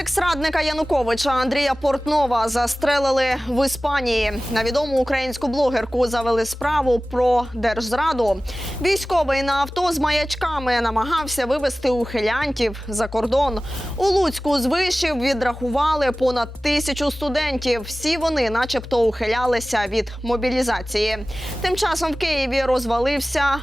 Екс-радника Януковича Андрія Портнова застрелили в Іспанії. На відому українську блогерку завели справу про держзраду. Військовий на авто з маячками намагався вивезти ухилянтів за кордон. У Луцьку з вишів відрахували понад тисячу студентів. Всі вони, начебто, ухилялися від мобілізації. Тим часом в Києві розвалився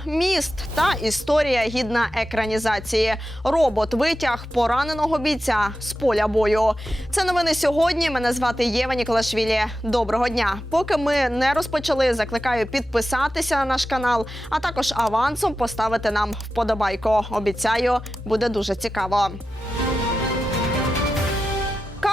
міст та історія гідна екранізації. Робот витяг пораненого бійця з поля бою. Це новини сьогодні. Мене звати Єва Ніколашвілі. Доброго дня. Поки ми не розпочали, закликаю підписатися на наш канал, а також авансом поставити нам вподобайку. Обіцяю, буде дуже цікаво.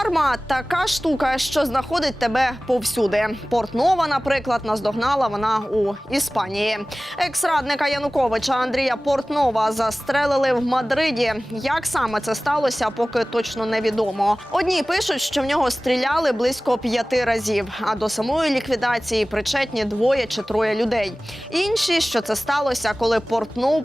Карма така штука, що знаходить тебе повсюди. Портнова, наприклад, наздогнала вона у Іспанії. Екс-радника Януковича Андрія Портнова застрелили в Мадриді. Як саме це сталося, поки точно невідомо. Одні пишуть, що в нього стріляли близько п'яти разів. А до самої ліквідації причетні двоє чи троє людей. Інші, що це сталося, коли Портнов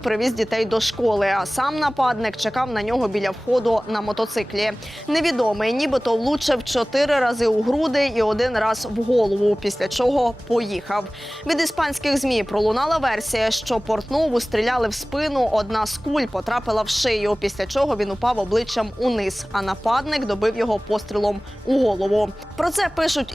привіз дітей до школи, а сам нападник чекав на нього біля входу на мотоциклі. Невідомий, нібито влучив чотири рази у груди і один раз в голову, після чого поїхав. Від іспанських змі пролунала версія, що Портнову стріляли в спину. Одна з куль потрапила в шию, після чого він упав обличчям униз, а нападник добив його пострілом у голову. Про це пишуть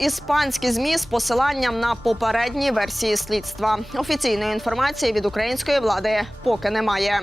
іспанські змі з посиланням на попередні версії слідства. Офіційної інформації від української влади поки немає.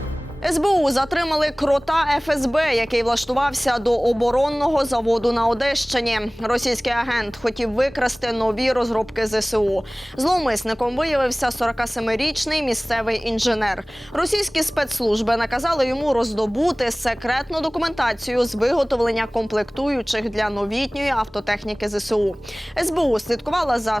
СБУ затримали крота ФСБ, який влаштувався до оборонного заводу на Одещині. Російський агент хотів викрасти нові розробки ЗСУ. Зловмисником виявився 47-річний місцевий інженер. Російські спецслужби наказали йому роздобути секретну документацію з виготовлення комплектуючих для новітньої автотехніки ЗСУ. СБУ слідкувала за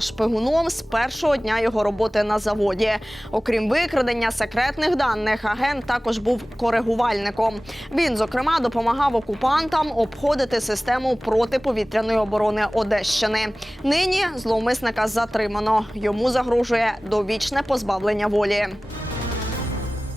шпигуном з першого дня його роботи на заводі. Окрім викрадення секретних даних, агент також був коригувальником. Він, зокрема, допомагав окупантам обходити систему протиповітряної оборони Одещини. Нині зловмисника затримано. Йому загрожує довічне позбавлення волі.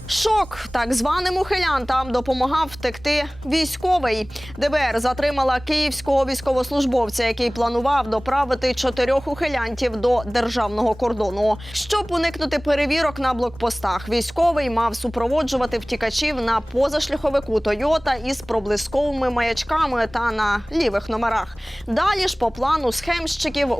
Шок так званим ухилянтам допомагав втекти військовий. ДБР затримала київського військовослужбовця, який планував доправити чотирьох ухилянтів до державного кордону. Щоб уникнути перевірок на блокпостах, військовий мав супроводжувати втікачів на позашляховику Тойота із проблисковими маячками та на лівих номерах. Далі ж по плану схемщиків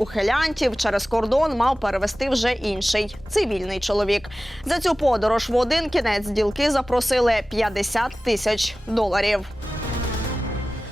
ухилянтів через кордон мав перевести вже інший цивільний чоловік. За цю подорож в один кінець ділки запросили 50 тисяч доларів.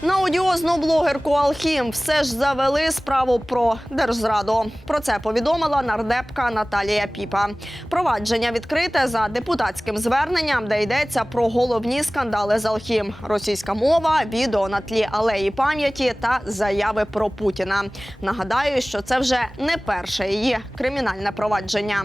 На одіозну блогерку Алхім все ж завели справу про держзраду. Про це повідомила нардепка Наталія Піпа. Провадження відкрите за депутатським зверненням, де йдеться про головні скандали з Алхім: російська мова, відео на тлі алеї пам'яті та заяви про Путіна. Нагадаю, що це вже не перше її кримінальне провадження.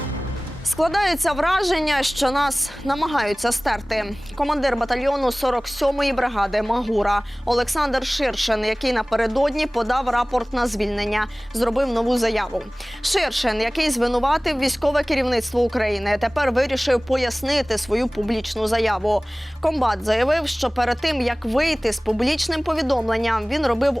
Складається враження, що нас намагаються стерти. Командир батальйону 47-ї бригади Магура Олександр Ширшин, який напередодні подав рапорт на звільнення, зробив нову заяву. Ширшин, який звинуватив військове керівництво України, тепер вирішив пояснити свою публічну заяву. Комбат заявив, що перед тим як вийти з публічним повідомленням, він робив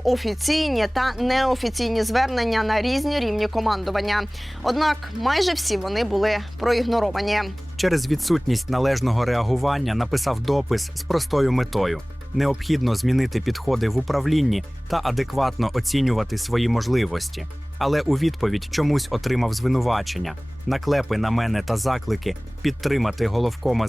офіційні та неофіційні звернення на різні рівні командування. Однак майже всі вони були проігноровані. через відсутність належного реагування написав допис з простою метою: необхідно змінити підходи в управлінні та адекватно оцінювати свої можливості. Але у відповідь чомусь отримав звинувачення, наклепи на мене та заклики підтримати головкома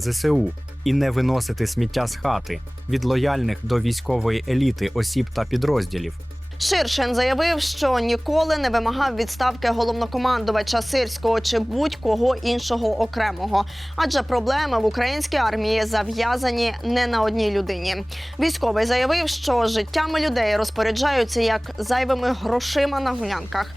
ЗСУ і не виносити сміття з хати від лояльних до військової еліти осіб та підрозділів. Ширшин заявив, що ніколи не вимагав відставки головнокомандувача сирського чи будь-кого іншого окремого, адже проблеми в українській армії зав'язані не на одній людині. Військовий заявив, що життями людей розпоряджаються як зайвими грошима на гулянках,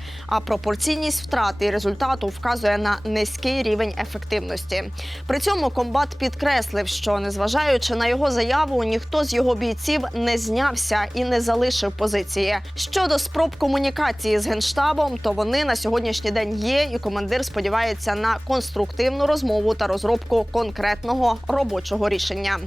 а пропорційність втрат і результату вказує на низький рівень ефективності. При цьому комбат підкреслив, що незважаючи на його заяву, ніхто з його бійців не знявся і не залишив позиції. Щодо спроб комунікації з генштабом, то вони на сьогоднішній день є, і командир сподівається на конструктивну розмову та розробку конкретного робочого рішення.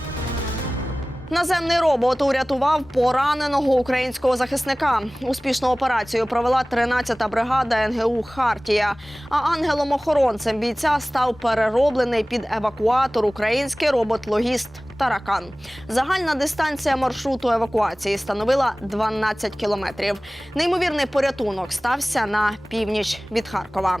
Наземний робот урятував пораненого українського захисника. Успішну операцію провела 13-та бригада НГУ Хартія. А ангелом-охоронцем бійця став перероблений під евакуатор український робот-логіст Таракан. Загальна дистанція маршруту евакуації становила 12 кілометрів. Неймовірний порятунок стався на північ від Харкова.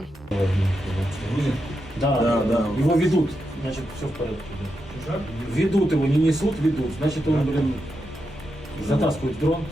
Да, да, да. Его ведут, значит, все в порядке. Ведут его, не несут, ведут. Значит, он, блин, затаскивает дрон.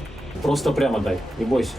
Просто прямо дай, не бойся.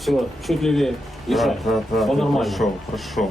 Все, чуть левее. Езжай. Да, да, Все нормально. Прошел, прошел.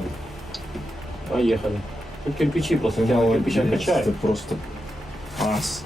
Поехали. Тут кирпичи просто, тебя качает. Це просто ас.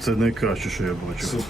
Це найкраще, що я бачив.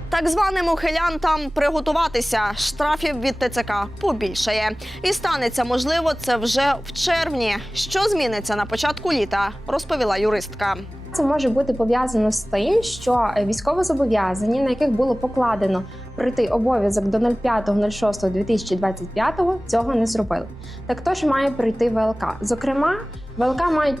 Так званим ухилянтам приготуватися штрафів від ТЦК побільшає. І станеться можливо це вже в червні. Що зміниться на початку літа, розповіла юристка. Це може бути пов'язано з тим, що військовозобов'язані, на яких було покладено прийти обов'язок до 05.06.2025, цього не зробили. Так хто ж має прийти ВЛК? Зокрема, ВЛК мають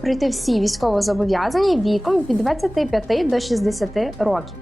прийти всі військовозобов'язані віком від 25 до 60 років.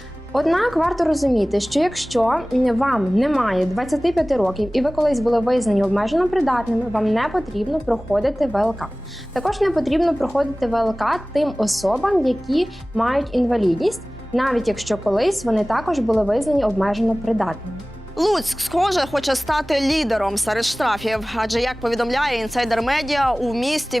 Однак варто розуміти, що якщо вам немає 25 років і ви колись були визнані обмежено придатними, вам не потрібно проходити ВЛК. Також не потрібно проходити ВЛК тим особам, які мають інвалідність, навіть якщо колись вони також були визнані обмежено придатними. Луцьк, схоже, хоче стати лідером серед штрафів. Адже як повідомляє інсайдер медіа, у місті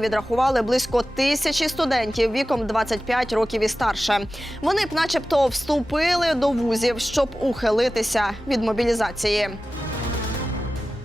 відрахували близько тисячі студентів віком 25 років і старше. Вони б, начебто, вступили до вузів, щоб ухилитися від мобілізації.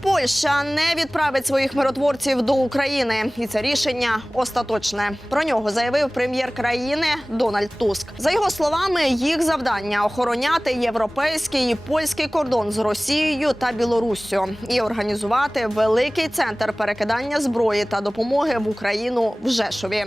Польща не відправить своїх миротворців до України, і це рішення остаточне. Про нього заявив прем'єр країни Дональд Туск. За його словами, їх завдання охороняти європейський і польський кордон з Росією та Білоруссю і організувати великий центр перекидання зброї та допомоги в Україну в Жешові.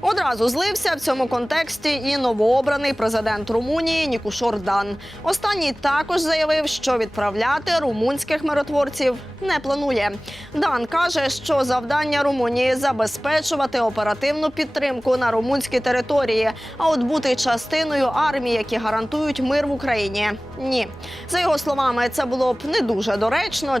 Одразу злився в цьому контексті і новообраний президент Румунії Нікушор Дан. Останній також заявив, що відправляти румунських миротворців не планує. Дан каже, що завдання Румунії забезпечувати оперативну підтримку на румунській території, а от бути частиною армії, які гарантують мир в Україні. Ні, за його словами, це було б не дуже доречно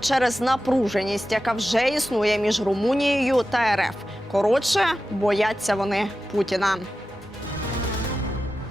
через напруженість, яка вже існує між Румунією та РФ. Коротше, бояться вони Путіна.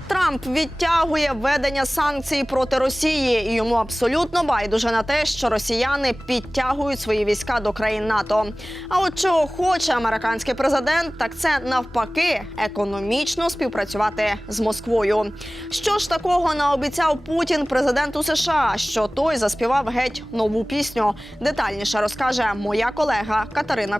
Трамп відтягує введення санкцій проти Росії, і йому абсолютно байдуже на те, що росіяни підтягують свої війська до країн НАТО. А от чого хоче американський президент, так це навпаки економічно співпрацювати з Москвою. Що ж такого наобіцяв Путін президенту США, що той заспівав геть нову пісню? Детальніше розкаже моя колега Катерина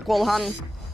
Колган.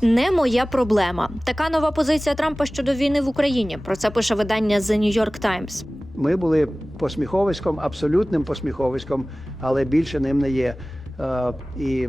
Не моя проблема. Така нова позиція Трампа щодо війни в Україні. Про це пише видання The New York Times. Ми були посміховиськом, абсолютним посміховиськом, але більше ним не є. Е, І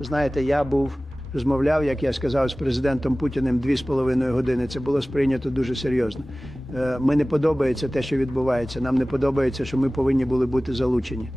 знаєте, я був розмовляв, як я сказав, з президентом Путіним дві з половиною години. Це було сприйнято дуже серйозно. Е, Ми не подобається те, що відбувається. Нам не подобається, що ми повинні були бути залучені.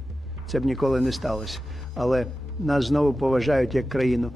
Це б ніколи не сталося. Але нас знову поважають як країну.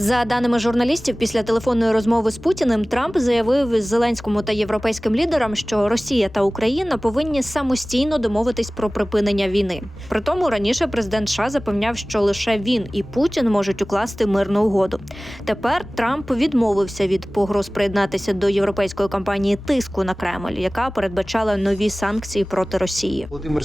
За даними журналістів, після телефонної розмови з Путіним Трамп заявив Зеленському та європейським лідерам, що Росія та Україна повинні самостійно домовитись про припинення війни. При тому раніше президент США запевняв, що лише він і Путін можуть укласти мирну угоду. Тепер Трамп відмовився від погроз приєднатися до європейської кампанії тиску на Кремль, яка передбачала нові санкції проти Росії. Володимир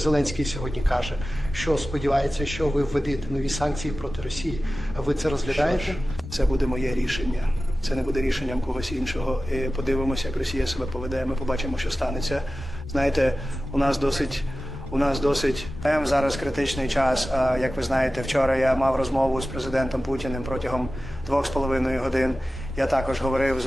Зеленський сьогодні каже, що сподівається, що ви введете нові санкції проти Росії. Ви це розглядаєте? Це буде моє рішення. Це не буде рішенням когось іншого. І подивимося, як Росія себе поведе. Ми побачимо, що станеться. Знаєте, у нас досить. У нас досить Ем, зараз критичний час. А, Як ви знаєте, вчора я мав розмову з президентом Путіним протягом двох з половиною годин. Я також говорив з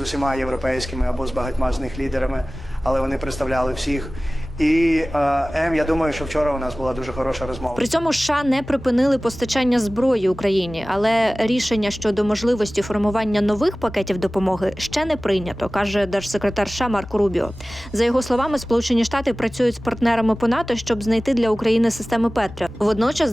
усіма європейськими або з багатьма з них лідерами, але вони представляли всіх. І е, М, я думаю, що вчора у нас була дуже хороша розмова. При цьому США не припинили постачання зброї Україні, але рішення щодо можливості формування нових пакетів допомоги ще не прийнято, каже держсекретар США Марко Рубіо. За його словами, Сполучені Штати працюють з партнерами по НАТО, щоб знайти для України системи Петріо. Водночас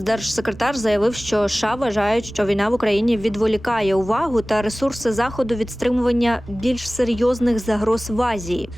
держсекретар заявив, що США вважають, що війна в Україні відволікає увагу та ресурси заходу від стримування більш серйозних загроз в Азії.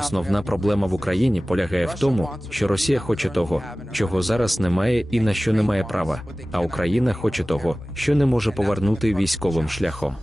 Основна проблема в Україні полягає в тому, що Росія хоче того, чого зараз немає і на що не має права, а Україна хоче того, що не може повернути військовим шляхом.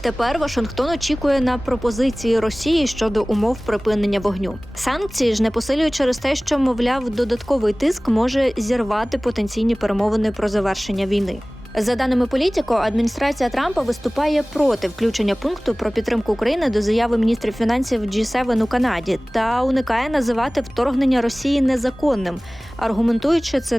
Тепер Вашингтон очікує на пропозиції Росії щодо умов припинення вогню. Санкції ж не посилюють через те, що мовляв, додатковий тиск може зірвати потенційні перемовини про завершення війни. За даними політико, адміністрація Трампа виступає проти включення пункту про підтримку України до заяви міністрів фінансів G7 у Канаді та уникає називати вторгнення Росії незаконним, аргументуючи це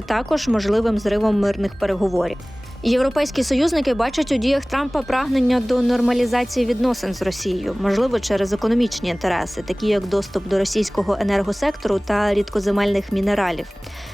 також можливим зривом мирних переговорів. Європейські союзники бачать у діях Трампа прагнення до нормалізації відносин з Росією, можливо, через економічні інтереси, такі як доступ до російського енергосектору та рідкоземельних мінералів.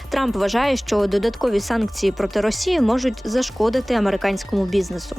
Трамп вважає, що додаткові санкції проти Росії можуть зашкодити американському бізнесу.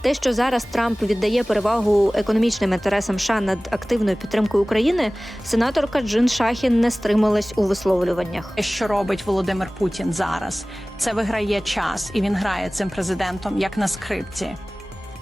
Те, що зараз Трамп віддає перевагу економічним інтересам США над активною підтримкою України, сенаторка Джин Шахін не стрималась у висловлюваннях. що робить Володимир Путін зараз. Це виграє час, і він грає цим президентом як на скрипці.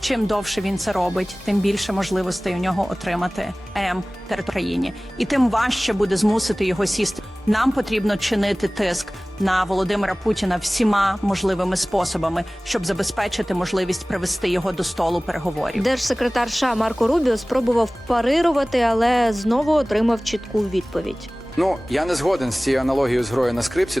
Чим довше він це робить, тим більше можливостей у нього отримати М території, і тим важче буде змусити його сісти. Нам потрібно чинити тиск на Володимира Путіна всіма можливими способами, щоб забезпечити можливість привести його до столу переговорів. Держсекретар США Марко Рубіо спробував парирувати, але знову отримав чітку відповідь. Ну я не згоден з цією аналогією з грою на скрипці,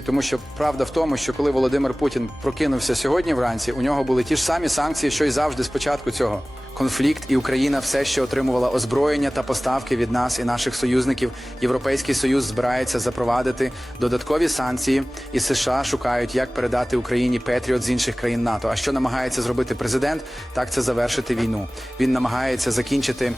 тому що правда в тому, що коли Володимир Путін прокинувся сьогодні вранці, у нього були ті ж самі санкції, що й завжди з початку цього. Конфлікт і Україна все ще отримувала озброєння та поставки від нас і наших союзників. Європейський союз збирається запровадити додаткові санкції, і США шукають, як передати Україні Петріот з інших країн НАТО. А що намагається зробити президент? Так це завершити війну. Він намагається закінчити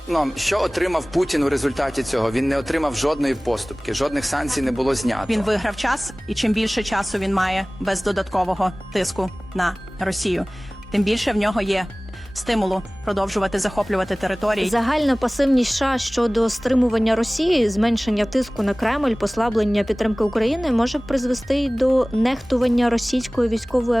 Ну, що отримав Путін у результаті цього? Він не отримав жодної поступки, жодних санкцій не було знято. Він виграв час, і чим більше часу він має без додаткового тиску на Росію, тим більше в нього є стимулу продовжувати захоплювати території. Загальна пасивність США щодо стримування Росії, зменшення тиску на Кремль, послаблення підтримки України може призвести й до нехтування російською військовою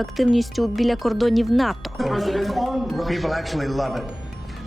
активністю біля кордонів НАТО.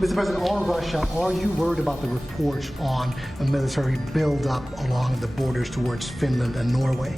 Mr. President, on Russia, are you worried about the reports on a military buildup along the borders towards Finland and Norway?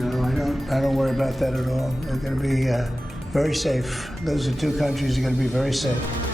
No, I don't. I don't worry about that at all. They're going to be uh, very safe. Those are two countries that are going to be very safe.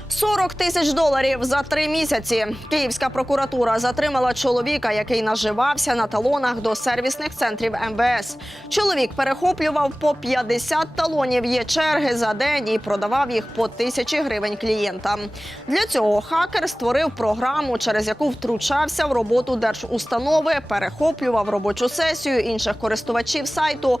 40 тисяч доларів за три місяці. Київська прокуратура затримала чоловіка, який наживався на талонах до сервісних центрів МВС. Чоловік перехоплював по 50 талонів є черги за день і продавав їх по тисячі гривень клієнтам. Для цього хакер створив програму, через яку втручався в роботу держустанови, перехоплював робочу сесію інших користувачів сайту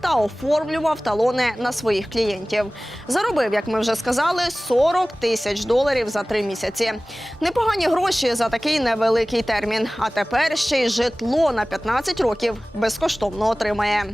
та оформлював талони на своїх клієнтів. Заробив, як ми вже сказали, 40 тисяч доларів за три місяці. Непогані гроші за такий невеликий термін. А тепер ще й житло на 15 років безкоштовно отримає.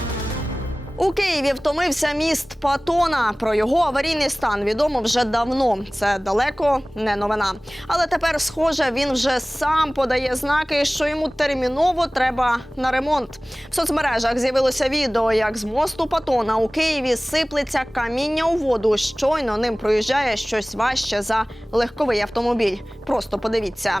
У Києві втомився міст Патона. Про його аварійний стан відомо вже давно. Це далеко не новина. Але тепер, схоже, він вже сам подає знаки, що йому терміново треба на ремонт. В соцмережах з'явилося відео, як з мосту Патона у Києві сиплеться каміння у воду. Щойно ним проїжджає щось важче за легковий автомобіль. Просто подивіться.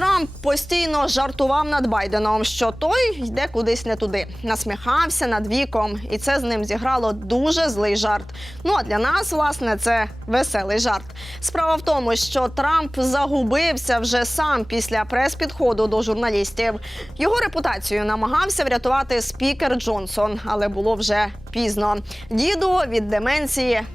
Трамп постійно жартував над Байденом, що той йде кудись не туди, насміхався над віком, і це з ним зіграло дуже злий жарт. Ну а для нас, власне, це веселий жарт. Справа в тому, що Трамп загубився вже сам після прес-підходу до журналістів. Його репутацію намагався врятувати спікер Джонсон, але було вже пізно. Діду від деменції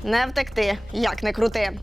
не втекти, як не крути.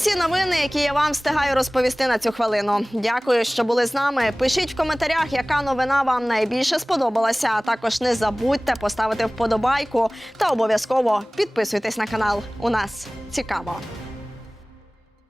Усі новини, які я вам встигаю розповісти на цю хвилину. Дякую, що були з нами. Пишіть в коментарях, яка новина вам найбільше сподобалася. А також не забудьте поставити вподобайку та обов'язково підписуйтесь на канал. У нас цікаво.